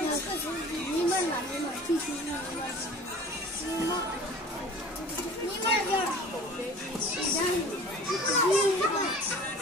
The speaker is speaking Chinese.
你们那边的必须是？你们，